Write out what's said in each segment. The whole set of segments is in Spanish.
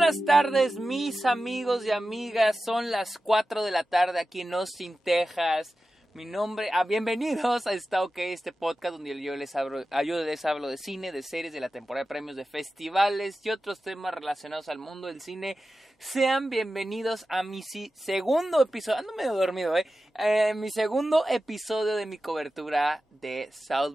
buenas tardes, mis amigos y amigas. Son las 4 de la tarde aquí en Austin, Texas. Mi nombre, ah, bienvenidos a Está OK, este podcast donde yo les hablo, yo hablo de cine, de series, de la temporada de premios, de festivales y otros temas relacionados al mundo del cine. Sean bienvenidos a mi segundo episodio, ando medio dormido, eh, eh, mi segundo episodio de mi cobertura de South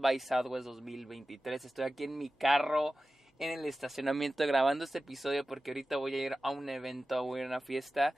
by Southwest 2023. Estoy aquí en mi carro en el estacionamiento grabando este episodio porque ahorita voy a ir a un evento, voy a ir a una fiesta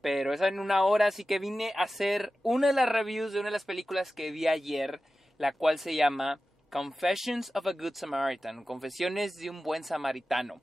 pero es en una hora, así que vine a hacer una de las reviews de una de las películas que vi ayer, la cual se llama Confessions of a Good Samaritan, Confesiones de un buen samaritano.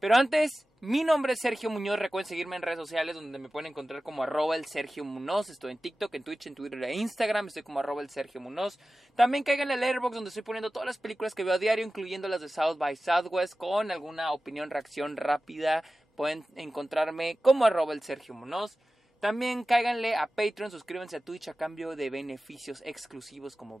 Pero antes, mi nombre es Sergio Muñoz, recuerden seguirme en redes sociales donde me pueden encontrar como arroba el Sergio Muñoz, estoy en TikTok, en Twitch, en Twitter e Instagram, estoy como arroba el Sergio Muñoz. También caigan en el Airbox donde estoy poniendo todas las películas que veo a diario, incluyendo las de South by Southwest, con alguna opinión, reacción rápida Pueden encontrarme como arroba el Sergio Munoz. También cáiganle a Patreon, suscríbanse a Twitch a cambio de beneficios exclusivos como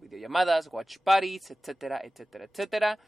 videollamadas, watch parties, etcétera, etcétera, etcétera.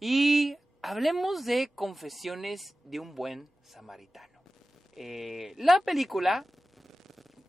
Y hablemos de Confesiones de un buen samaritano. Eh, la película,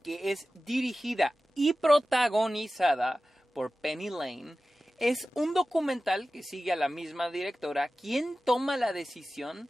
que es dirigida y protagonizada por Penny Lane, es un documental que sigue a la misma directora, quien toma la decisión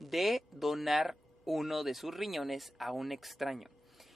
de donar uno de sus riñones a un extraño.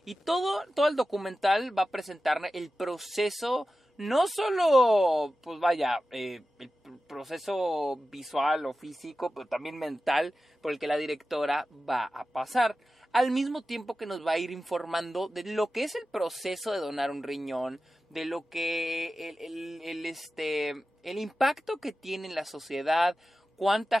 Y todo, todo el documental va a presentar el proceso, no solo, pues vaya, eh, el proceso visual o físico, pero también mental por el que la directora va a pasar. Al mismo tiempo que nos va a ir informando de lo que es el proceso de donar un riñón, de lo que el, este, el impacto que tiene en la sociedad, cuánta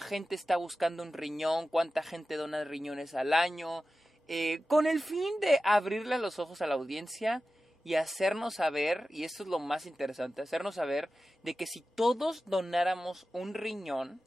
gente está buscando un riñón, cuánta gente dona riñones al año, eh, con el fin de abrirle los ojos a la audiencia y hacernos saber, y esto es lo más interesante, hacernos saber de que si todos donáramos un riñón,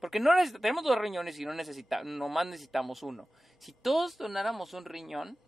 porque no tenemos dos riñones y no necesitamos, nomás necesitamos uno. Si todos donáramos un riñón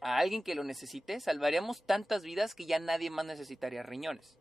a alguien que lo necesite, salvaríamos tantas vidas que ya nadie más necesitaría riñones.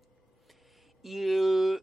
Y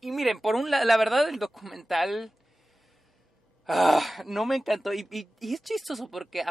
y miren, por un lado, la verdad el documental ah, no me encantó. Y, es chistoso porque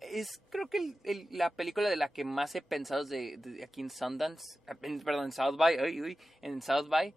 es creo que la película de la que más he pensado de, aquí en Sundance, perdón, en South by, en South by,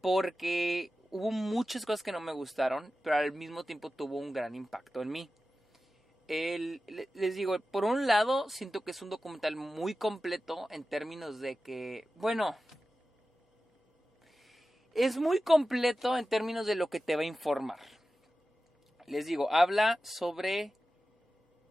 porque hubo muchas cosas que no me gustaron, pero al mismo tiempo tuvo un gran impacto en mí. les digo, por un lado, siento que es un documental muy completo en términos de que, bueno, es muy completo en términos de lo que te va a informar. Les digo, habla sobre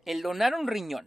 el donar un riñón.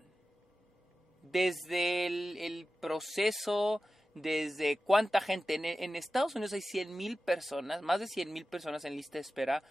Desde el, proceso, desde cuánta gente. En, Estados Unidos hay 100 mil personas, más de 100 mil personas en lista de espera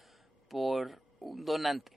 por un donante.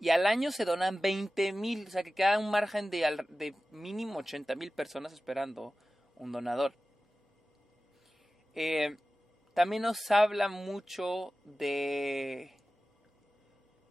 Y al año se donan 20 mil, o sea que queda un margen de, de mínimo 80 mil personas esperando un donador. Eh, también nos habla mucho de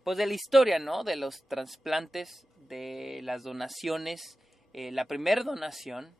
pues de la historia, ¿no? De los trasplantes, de las donaciones, eh, la primera donación.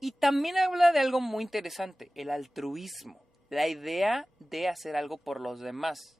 Y también habla de algo muy interesante, el altruismo, la idea de hacer algo por los demás,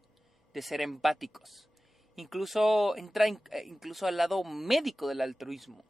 de ser empáticos. Incluso entra eh, incluso al lado médico del altruismo.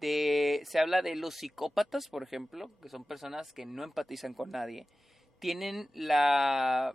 De, se habla de los psicópatas, por ejemplo, que son personas que no empatizan con nadie tienen la,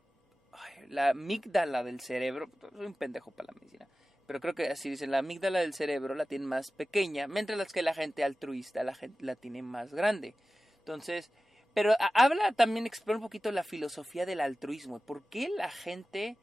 la amígdala del cerebro, soy un pendejo para la medicina, pero creo que así dicen, la amígdala del cerebro la tienen más pequeña, mientras que la gente altruista la, la tiene más grande. Entonces, pero habla también, explora un poquito la filosofía del altruismo, ¿por qué la gente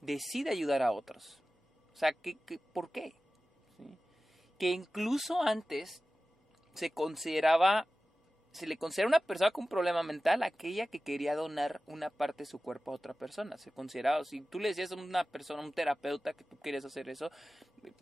decide ayudar a otros? O sea, ¿qué, por qué? Que incluso antes se consideraba se le considera una persona con un problema mental aquella que quería donar una parte de su cuerpo a otra persona. Se consideraba, si tú le decías a una persona, un terapeuta que tú quieres hacer eso,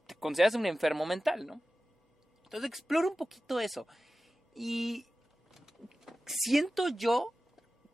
te consideras un enfermo mental, ¿no? Entonces explora un poquito eso. Y siento yo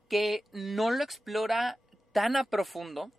que no lo explora tan a profundo.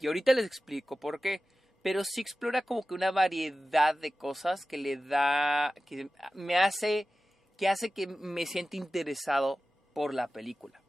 Y ahorita les explico por qué. Pero sí explora como que una variedad de cosas que le da, que me hace que hace que me sienta interesado por la película.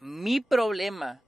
Mi problema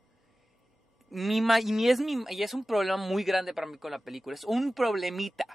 mi, y, es mi, y es un problema muy grande para mí con la película. Es un problemita,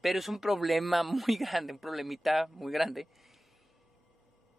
pero es un problema muy grande, un problemita muy grande.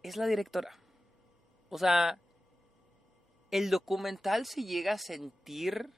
Es la directora. O sea, el documental se llega a sentir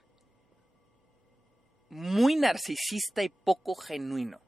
muy narcisista y poco genuino.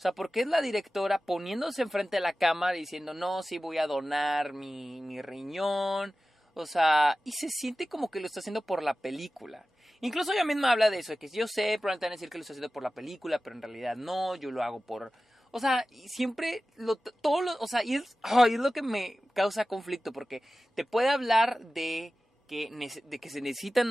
O sea, porque es la directora poniéndose enfrente de la cámara diciendo, no, sí voy a donar mi, mi riñón. O sea, y se siente como que lo está haciendo por la película. Incluso ella misma habla de eso, de que yo sé, probablemente van a decir que lo está haciendo por la película, pero en realidad no, yo lo hago por... O sea, siempre, lo, todo lo, o sea, y es lo que me causa conflicto, porque te puede hablar de de que se necesitan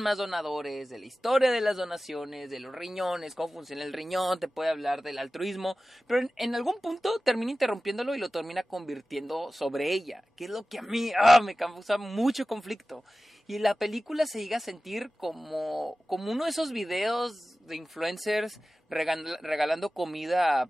más donadores, de la historia de las donaciones, de los riñones, cómo funciona el riñón, te puede hablar del altruismo, pero en, algún punto termina interrumpiéndolo y lo termina convirtiendo sobre ella, que es lo que a mí ah, me causa mucho conflicto. Y la película se llega a sentir como, como uno de esos videos de influencers regalando comida a,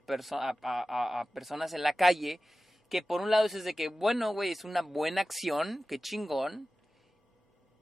a, a personas en la calle, que por un lado es de que, bueno, güey, es una buena acción, que chingón,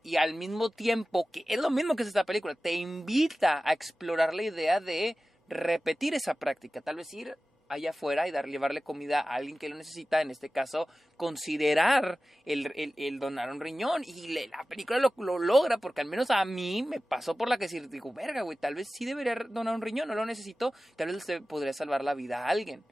y al mismo tiempo, que es lo mismo que es esta película, te invita a explorar la idea de repetir esa práctica, tal vez ir allá afuera y darle, llevarle comida a alguien que lo necesita, en este caso, considerar el, donar un riñón. Y la película lo, lo, logra, porque al menos a mí me pasó por la que decir, digo, verga, güey, tal vez sí debería donar un riñón, no lo necesito, tal vez le podría salvar la vida a alguien.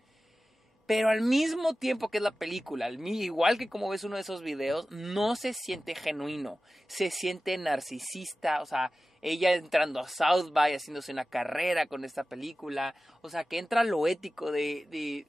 Pero al mismo tiempo que es la película, igual que como ves uno de esos videos, no se siente genuino, se siente narcisista, o sea, ella entrando a South by haciéndose una carrera con esta película, o sea, que entra lo ético de,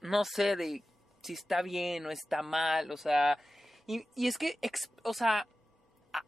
no sé, de si está bien o está mal, o sea, y, y es que, o sea,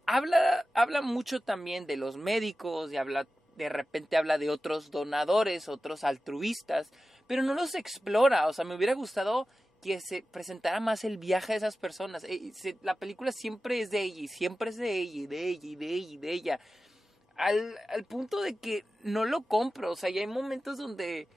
habla, habla mucho también de los médicos y habla, de repente habla de otros donadores, otros altruistas, pero no los explora. O sea, me hubiera gustado que se presentara más el viaje de esas personas. Eh, la película siempre es de ella, y siempre es de ella, y de ella, y de ella, y de ella. Al, al punto de que no lo compro. O sea, ya hay momentos donde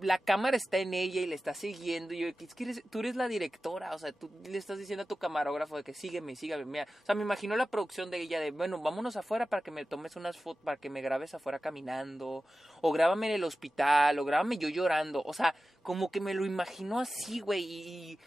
la cámara está en ella y le está siguiendo. Y yo, es que tú eres la directora, o sea, tú le estás diciendo a tu camarógrafo de que sígueme, sígueme. Mira. O sea, me imagino la producción de ella de, bueno, vámonos afuera para que me tomes unas fotos, para que me grabes afuera caminando, o grábame en el hospital, o grábame yo llorando. O sea, como que me lo imagino así, güey, y,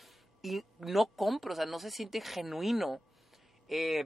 y no compro, o sea, no se siente genuino. Eh,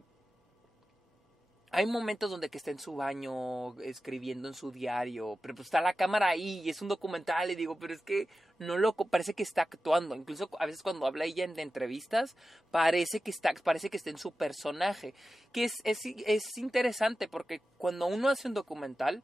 hay momentos donde que está en su baño escribiendo en su diario, pero pues está la cámara ahí y es un documental y digo, pero es que no loco, parece que está actuando, incluso a veces cuando habla ella en entrevistas, parece que está parece que está en su personaje, que es, es, es interesante porque cuando uno hace un documental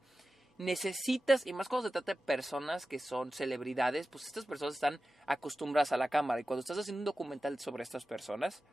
necesitas, y más cuando se trata de personas que son celebridades, pues estas personas están acostumbradas a la cámara y cuando estás haciendo un documental sobre estas personas,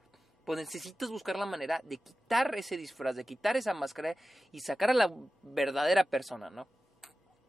pues necesitas buscar la manera de quitar ese disfraz, de quitar esa máscara y sacar a la verdadera persona, ¿no?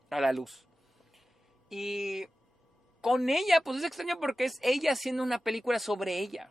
A la luz. Y con ella, pues es extraño porque es ella haciendo una película sobre ella.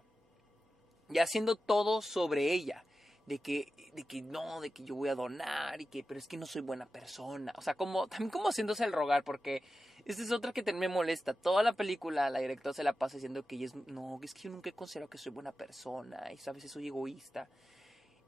Y haciendo todo sobre ella. De que, de que no, de que yo voy a donar y que, pero es que no soy buena persona. O sea, como, también como haciéndose el rogar porque esta es otra que me molesta. Toda la película, la directora se la pasa diciendo que ella es, no, es que yo nunca he considerado que soy buena persona y sabes, soy egoísta.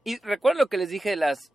Y recuerdo lo que les dije de las,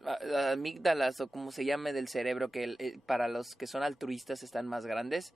amígdalas o como se llame del cerebro, que para los que son altruistas están más grandes.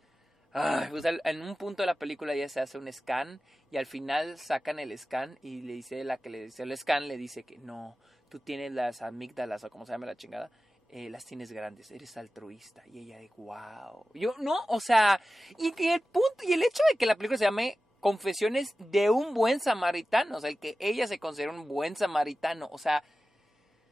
Pues en un punto de la película ya se hace un scan y al final sacan el scan y le dice la que le dice el scan le dice que no, tú tienes las amígdalas o como se llame la chingada eh, las tienes grandes, eres altruista. Y ella de, wow. Yo, no, o sea, y, el punto, y el hecho de que la película se llame Confesiones de un buen samaritano, o sea, el que ella se considera un buen samaritano, o sea,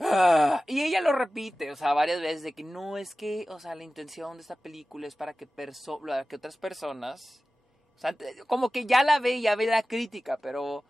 ah, y ella lo repite, o sea, varias veces de que no es que, o sea, la intención de esta película es para que, perso que otras personas, o sea, como que ya la ve, ya ve la crítica, pero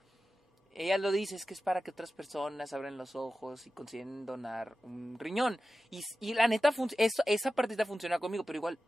ella lo dice, es que es para que otras personas abran los ojos y consiguen donar un riñón. Y, y la neta, eso, esa partita funciona conmigo, pero igual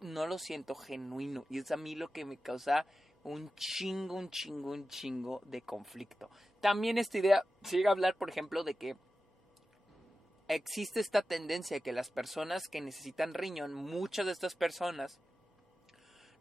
no lo siento genuino. Y es a mí lo que me causa un chingo, un chingo, un chingo de conflicto. También esta idea llega a hablar, por ejemplo, de que existe esta tendencia de que las personas que necesitan riñón, muchas de estas personas,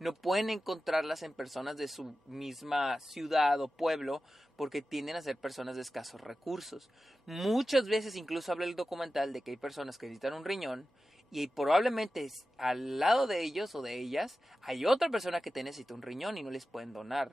no pueden encontrarlas en personas de su misma ciudad o pueblo porque tienden a ser personas de escasos recursos. Muchas veces incluso habla el documental de que hay personas que necesitan un riñón y probablemente al lado de ellos o de ellas hay otra persona que te necesita un riñón y no les pueden donar.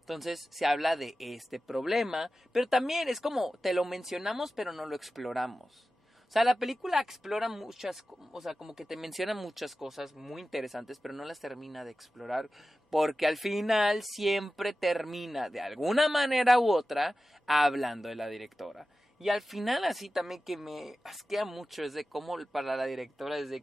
Entonces se habla de este problema, pero también es como te lo mencionamos pero no lo exploramos. O sea, la película explora muchas, o sea, como que te menciona muchas cosas muy interesantes, pero no las termina de explorar, porque al final siempre termina de alguna manera u otra hablando de la directora. Y al final así también que me asquea mucho es de cómo para la directora es de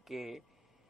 que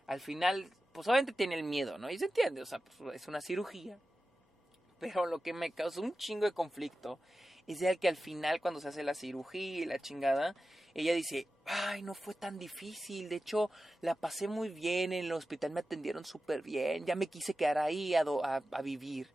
al final, pues obviamente tiene el miedo, ¿no? Y se entiende, o sea, pues es una cirugía. Pero lo que me causó un chingo de conflicto es de que al final cuando se hace la cirugía y la chingada, ella dice, ay, no fue tan difícil, de hecho la pasé muy bien, en el hospital me atendieron súper bien, ya me quise quedar ahí a, a, vivir.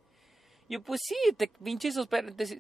Yo, pues sí, te pinches,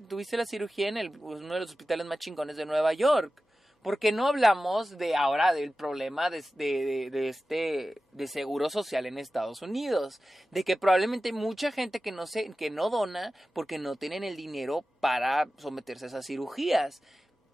tuviste la cirugía en el, uno de los hospitales más chingones de Nueva York. ¿Por qué no hablamos de ahora del problema de, de, de, este de seguro social en Estados Unidos? De que probablemente hay mucha gente que no que no dona porque no tienen el dinero para someterse a esas cirugías.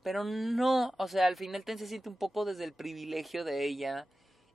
Pero no, o sea, al final te se siente un poco desde el privilegio de ella.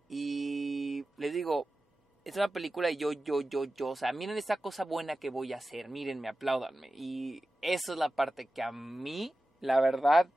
Y les digo, es una película y yo, yo, yo, yo. O sea, miren esta cosa buena que voy a hacer. Mírenme, apláudanme. Y esa es la parte que a mí, la verdad,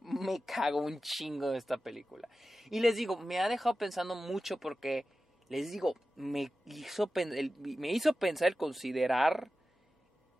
me cago un chingo de esta película. Y les digo, me ha dejado pensando mucho porque, les digo, me hizo, me hizo pensar, considerar,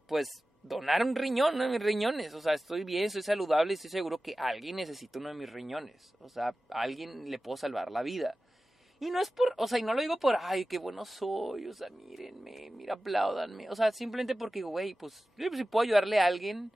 pues, donar un riñón, uno de mis riñones. O sea, estoy bien, soy saludable estoy seguro que alguien necesita uno de mis riñones. O sea, alguien le puedo salvar la vida. Y no es por, o sea, y no lo digo por, ay, qué bueno soy, o sea, mírenme, mira, apláudanme. O sea, simplemente porque, güey, pues, pues, si puedo ayudarle a alguien,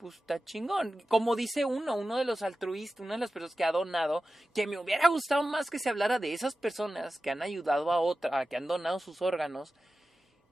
pues está chingón. Como dice uno, uno de los altruistas, una de las personas que ha donado, que me hubiera gustado más que se hablara de esas personas que han ayudado a otra, que han donado sus órganos,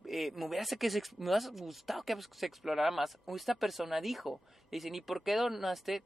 eh, me, hubiera, que se, me hubiera gustado que se explorara más. Esta persona dijo, le dicen, ¿y por qué donaste,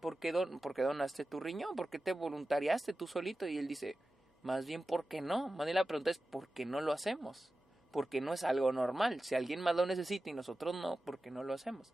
por qué, don, por qué donaste tu riñón? ¿Por qué te voluntariaste tú solito? Y él dice, más bien, ¿por qué no? Más bien la pregunta es, ¿por qué no lo hacemos? Porque no es algo normal. Si alguien más lo necesita y nosotros no, ¿por qué no lo hacemos?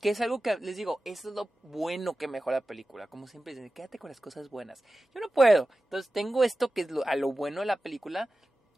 Que es algo que les digo, eso es lo bueno que mejora la película. Como siempre dicen, quédate con las cosas buenas. Yo no puedo. Entonces tengo esto que es a lo bueno de la película,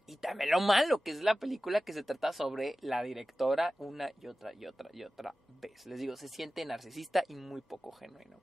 y también lo malo, que es la película que se trata sobre la directora una y otra y otra y otra vez. Les digo, se siente narcisista y muy poco genuino.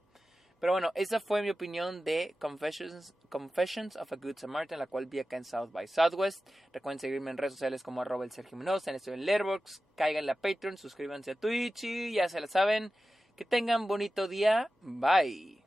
Pero bueno, esa fue mi opinión de Confessions, Confessions of a Good Samaritan, la cual vi acá en South by Southwest. Recuerden seguirme en redes sociales como arroba el Sergio Mendoza, en en Letterboxd, caigan a Patreon, suscríbanse a Twitch y ya se la saben. Que tengan bonito día. Bye.